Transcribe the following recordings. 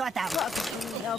Кто там? Как же у меня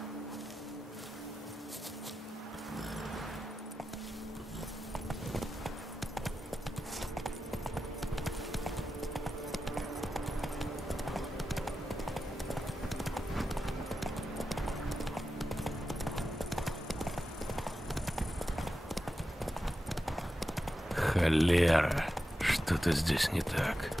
Холера, что-то здесь не так.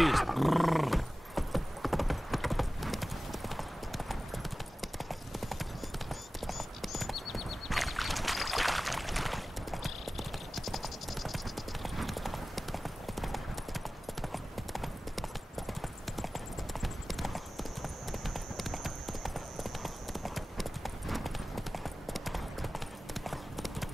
Не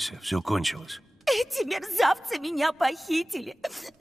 Успокойся, все кончилось. Эти мерзавцы меня похитили.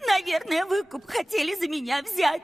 Наверное, выкуп хотели за меня взять.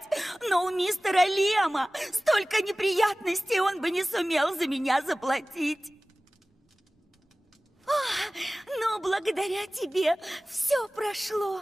Но у мистера Лема столько неприятностей он бы не сумел за меня заплатить. А, но благодаря тебе все прошло.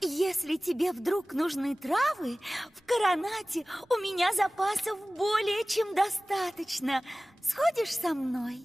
Если тебе вдруг нужны травы, в Коронате у меня запасов более чем достаточно. Сходишь со мной?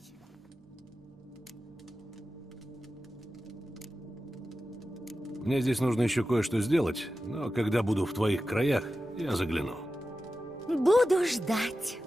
Мне здесь нужно еще кое-что сделать, но когда буду в твоих краях, я загляну. Буду ждать.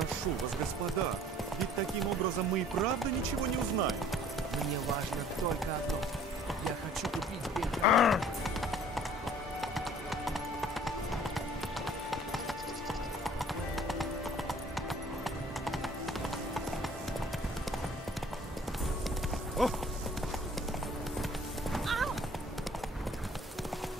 Прошу вас, господа, ведь таким образом мы и правда ничего не узнаем. Мне важно только одно. Я хочу купить бензин.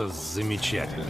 Просто замечательно.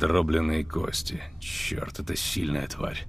Раздробленные кости. Черт, это сильная тварь.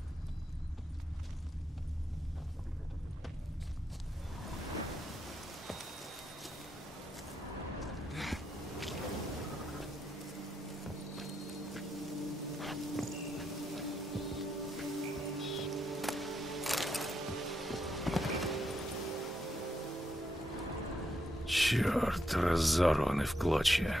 Черт, разорваны в клочья.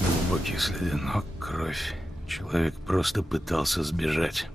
Глубокие следы ног, кровь. Человек просто пытался сбежать.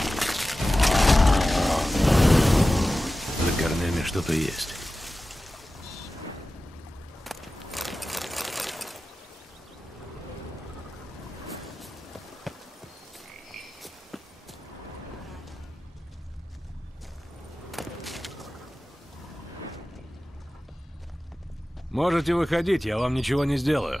Можете выходить, я вам ничего не сделаю.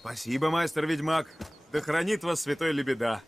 Спасибо, мастер-ведьмак. Да хранит вас святой Лебеда.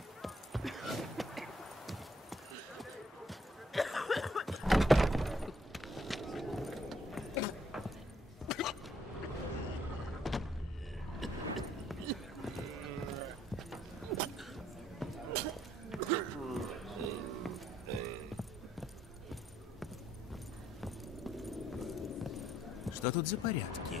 Что тут за порядки?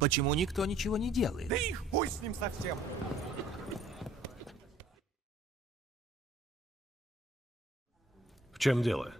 Почему никто ничего не делает? Да и хуй с ним совсем! В чем дело?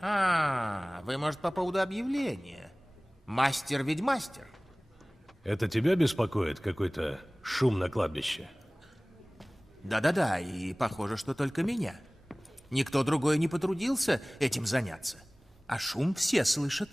А, вы, может, по поводу объявления. Мастер ведь мастер. Это тебя беспокоит какой-то шум на кладбище? Да-да-да, и похоже, что только меня. Никто другой не потрудился этим заняться. А шум все слышат.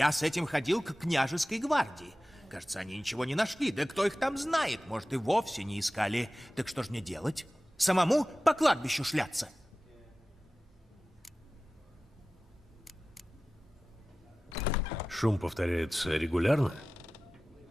Я с этим ходил к княжеской гвардии. Кажется, они ничего не нашли. Да кто их там знает? Может, и вовсе не искали. Так что ж мне делать? Самому по кладбищу шляться? Шум повторяется регулярно?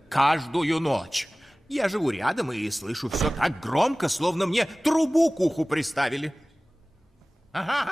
Каждую ночь. Я живу рядом и слышу все так громко, словно мне трубу к уху приставили. Ага,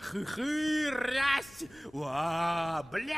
хы-хы, рясь, уа, бля,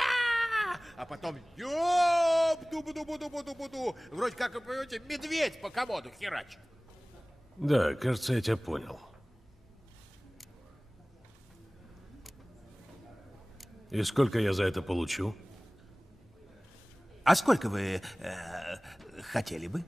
а потом ёб, дубу дубу дубу дубу ду Вроде как, вы понимаете, медведь по комоду херачит. Да, кажется, я тебя понял. И сколько я за это получу? А сколько вы э, хотели бы?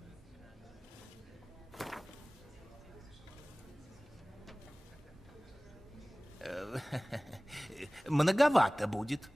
Многовато будет.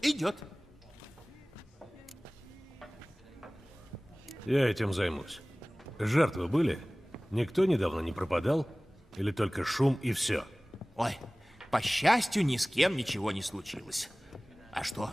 Идет. Я этим займусь. Жертвы были? Никто недавно не пропадал? Или только шум и все? Ой, по счастью, ни с кем ничего не случилось. А что,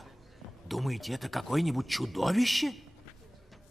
думаете, это какое-нибудь чудовище?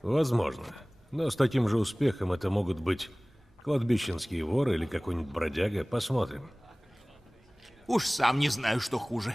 Возможно. Но с таким же успехом это могут быть кладбищенские воры или какой-нибудь бродяга. Посмотрим. Уж сам не знаю, что хуже.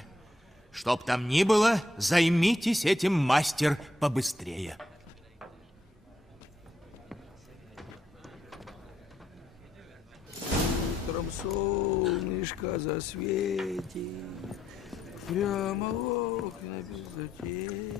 Чтоб там ни было, займитесь этим, мастер, побыстрее. Утром солнышко засветит, Прямо в окна без затей.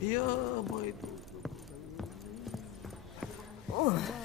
Я пойду.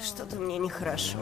Что-то мне нехорошо.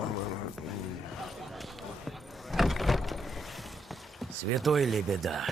Святой Лебеда,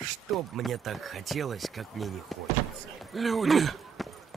чтоб мне так хотелось, как мне не хочется. Люди,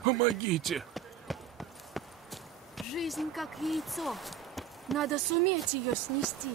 помогите. Жизнь как яйцо. Надо суметь ее снести.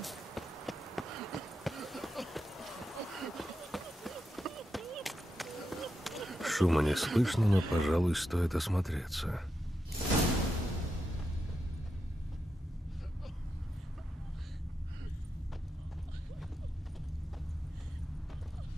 Шума не слышно, но, пожалуй, стоит осмотреться.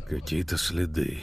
Какие-то следы.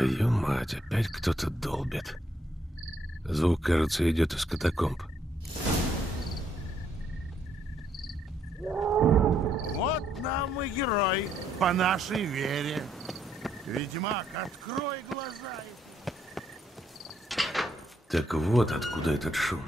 Твою мать, опять кто-то долбит. Звук, кажется, идет из катакомб. Вот нам и герой по нашей вере. Ведьмак, открой глаза. Так вот откуда этот шум.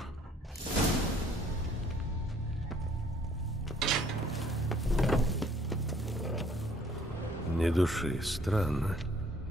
Ни души, странно.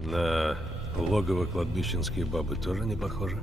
На логово кладбищенские бабы тоже не похоже.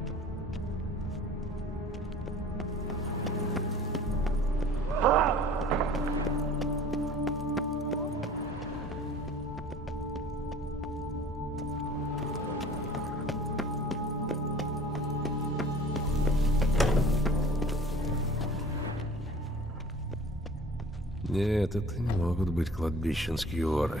Нет, это не могут быть кладбищенские воры.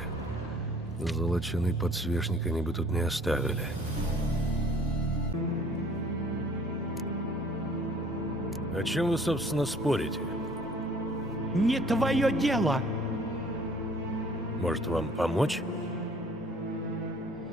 Золоченый подсвечник они бы тут не оставили. О чем вы, собственно, спорите? Не твое дело. Может, вам помочь?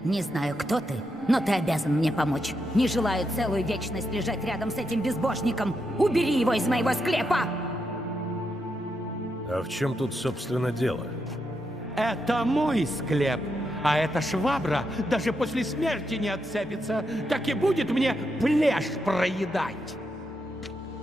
Не знаю, кто ты, но ты обязан мне помочь. Не желаю целую вечность лежать рядом с этим безбожником. Убери его из моего склепа! А в чем тут, собственно, дело? Это мой склеп. А эта швабра даже после смерти не отцепится. Так и будет мне плешь проедать.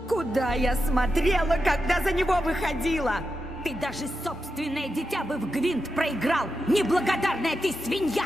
Куда я смотрела, когда за него выходила? Ты даже собственное дитя бы в гвинт проиграл! Неблагодарная ты свинья!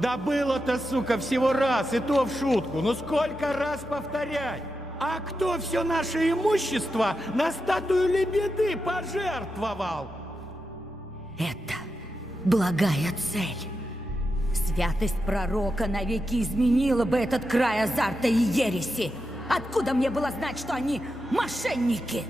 Да было-то, сука, всего раз, и то в шутку. Ну сколько раз повторять? А кто все наше имущество на статую Лебеды пожертвовал? Это благая цель. Святость пророка навеки изменила бы этот край азарта и ереси. Откуда мне было знать, что они мошенники?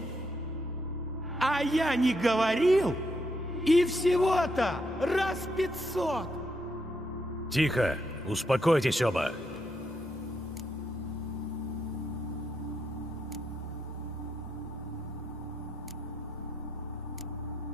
А я не говорил? И всего-то раз пятьсот. Тихо! Успокойтесь оба!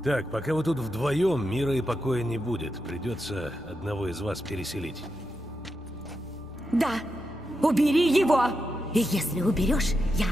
Так, пока вы тут вдвоем, мира и покоя не будет. Придется одного из вас переселить. Да, убери его! И если уберешь, я...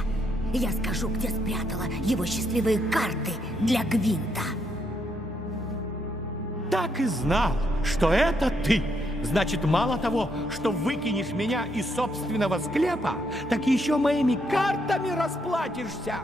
Я скажу, где спрятала его счастливые карты для Гвинта. Так и знал, что это ты. Значит, мало того, что выкинешь меня из собственного склепа, так еще моими картами расплатишься.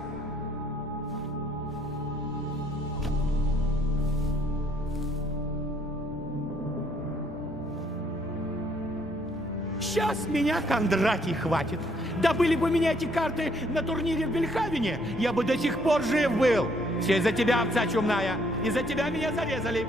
Сейчас меня Кондратий хватит. Да были бы меня эти карты на турнире в Бельхавене, я бы до сих пор жив был. Все из-за тебя, овца чумная. Из-за тебя меня зарезали.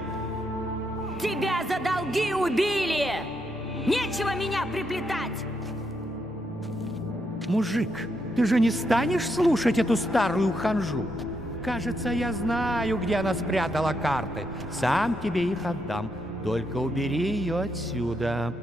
Тебя за долги убили! Нечего меня приплетать! Мужик, ты же не станешь слушать эту старую ханжу? Кажется, я знаю, где она спрятала карты. Сам тебе их отдам. Только убери ее отсюда.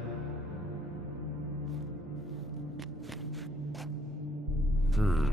Хм.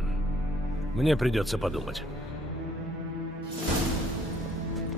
Мне придется подумать.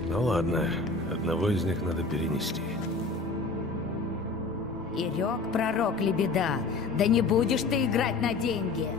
Ну ладно, одного из них надо перенести. И рек пророк Лебеда, да не будешь ты играть на деньги.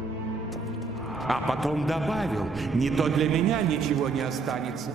А потом добавил, не то для меня ничего не останется.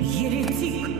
Еретик!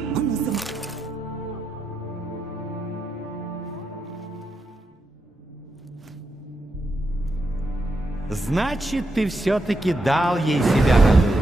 Значит, ты все-таки дал ей себя надуть.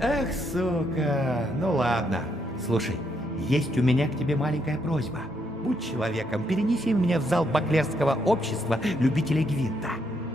Эх, сука. Ну ладно. Слушай, есть у меня к тебе маленькая просьба. Будь человеком, перенеси меня в зал Баклерского общества любителей Гвинта.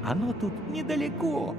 Оно тут недалеко.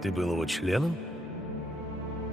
Ты был его членом?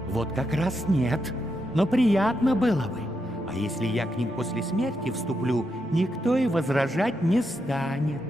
Вот как раз нет. Но приятно было бы. А если я к ним после смерти вступлю, никто и возражать не станет.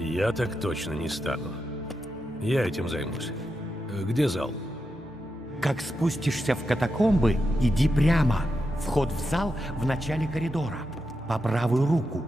Я так точно не стану. Я этим займусь. Э, Где зал? Как спустишься в катакомбы, иди прямо. Вход в зал в начале коридора. По правую руку.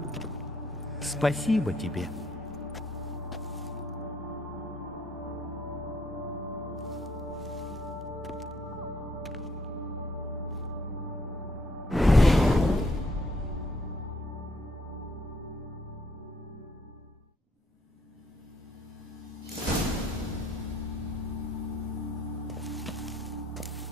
Спасибо тебе.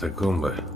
Катакомбы?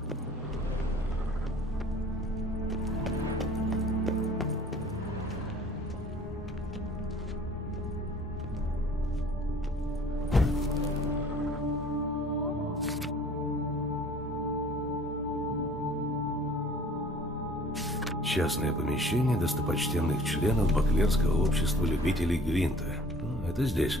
помещение достопочтенных членов Баклерского общества любителей Гвинта. Ну, это здесь.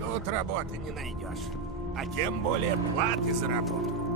Тут работы не найдешь, а тем более платы за работу.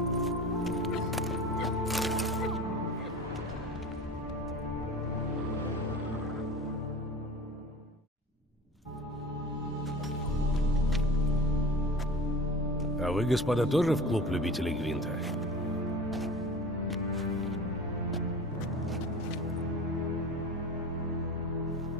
Вы, господа, тоже в клуб любителей Гвинта?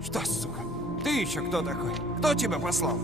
Что, сука? Ты еще кто такой? Кто тебя послал?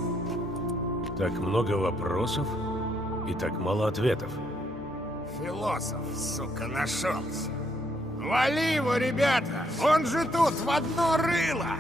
Так много вопросов и так мало ответов. Философ, сука, нашелся. Вали его, ребята! Он же тут в одно рыло!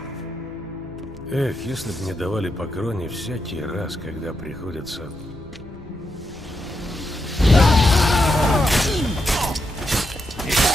Эх, если бы мне давали по кроне всякий раз, когда приходится...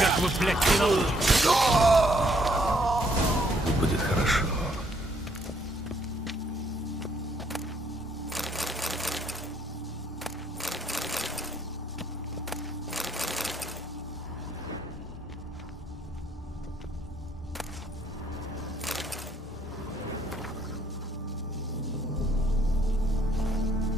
как вы, блядь, не научитесь?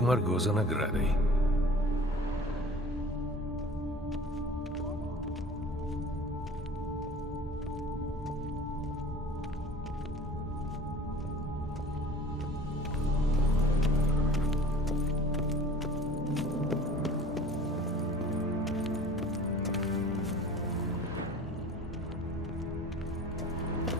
Марго за наградой.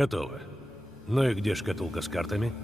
Готово. Ну и где шкатулка с картами?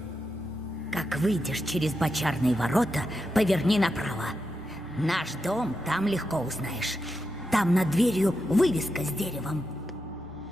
Как выйдешь через бочарные ворота, поверни направо. Наш дом там легко узнаешь. Там над дверью вывеска с деревом.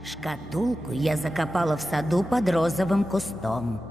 Шкатулку я закопала в саду под розовым кустом.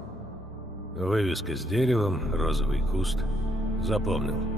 Вывеска с деревом, розовый куст. Запомнил.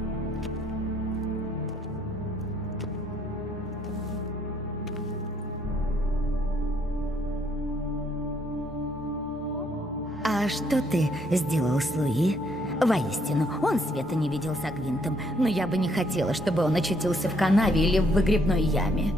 А что ты сделал с Луи? Воистину, он света не видел за Гвинтом, но я бы не хотела, чтобы он очутился в канаве или в выгребной яме.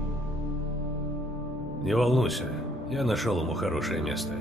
Не волнуйся, я нашел ему хорошее место.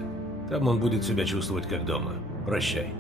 Там он будет себя чувствовать как дома. Прощай.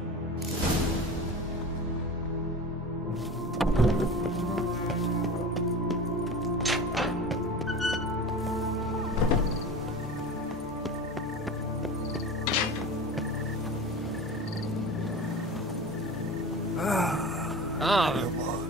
А, любовь,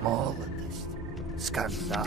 молодость, скандал.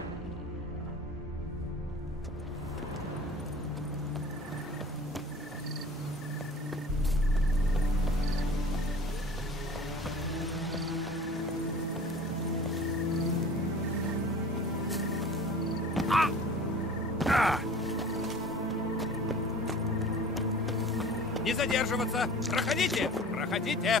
Не задерживаться! Проходите! Проходите!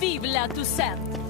Vive la Toussaint!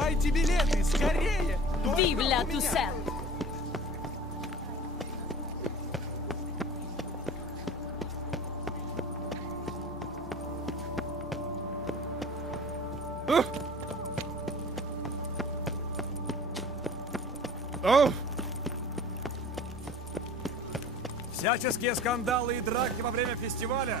Всяческие скандалы и драки во время фестиваля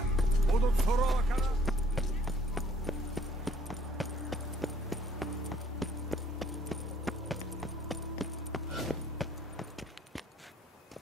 будут сурово караться.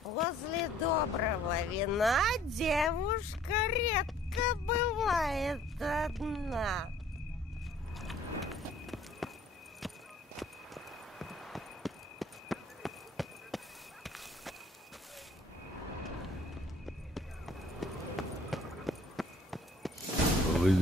Возле доброго вина девушка редко бывает одна.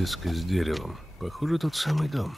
Вывеска с деревом. Похоже, тот самый дом.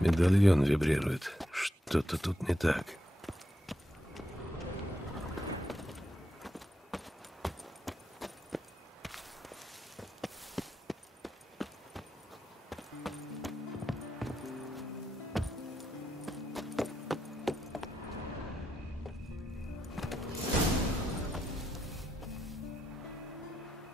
Медальон вибрирует. Что-то тут не так.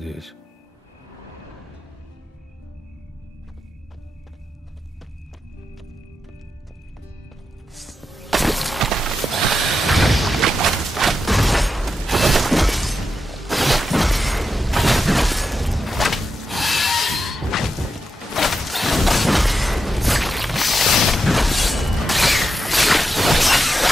Здесь.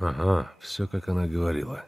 Ага, все как она говорила.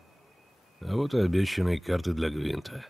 А вот и обещанные карты для Гвинта.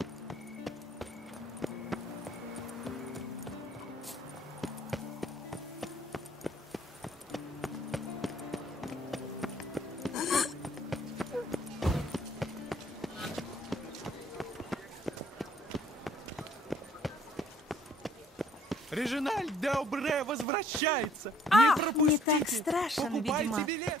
Режиналь Деобре возвращается! Ах, не пропустите! не так страшен, Покупайте ведьмак. билет!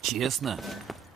Честно?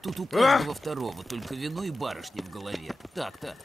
Тут у каждого второго только вино и барышни в голове. Так-то.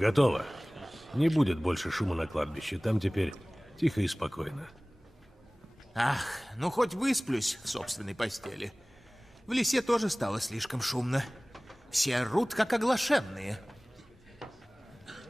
Готово. Не будет больше шума на кладбище. Там теперь тихо и спокойно. Ах, ну хоть высплюсь в собственной постели. В лесе тоже стало слишком шумно. Все орут, как оглашенные.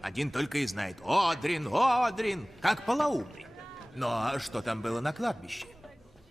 Один только и знает «Одрин, Одрин», как полоумный. Но что там было на кладбище?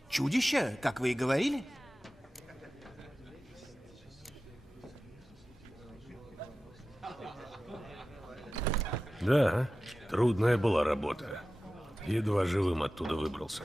Чудище, как вы и говорили? Да, трудная была работа. Едва живым оттуда выбрался.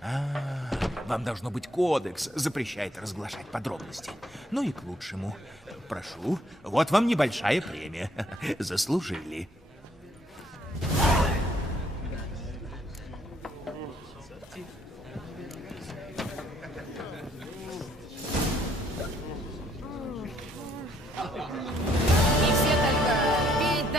А, вам должно быть кодекс, запрещает разглашать подробности. Ну и к лучшему. Прошу, вот вам небольшая премия. Заслужили.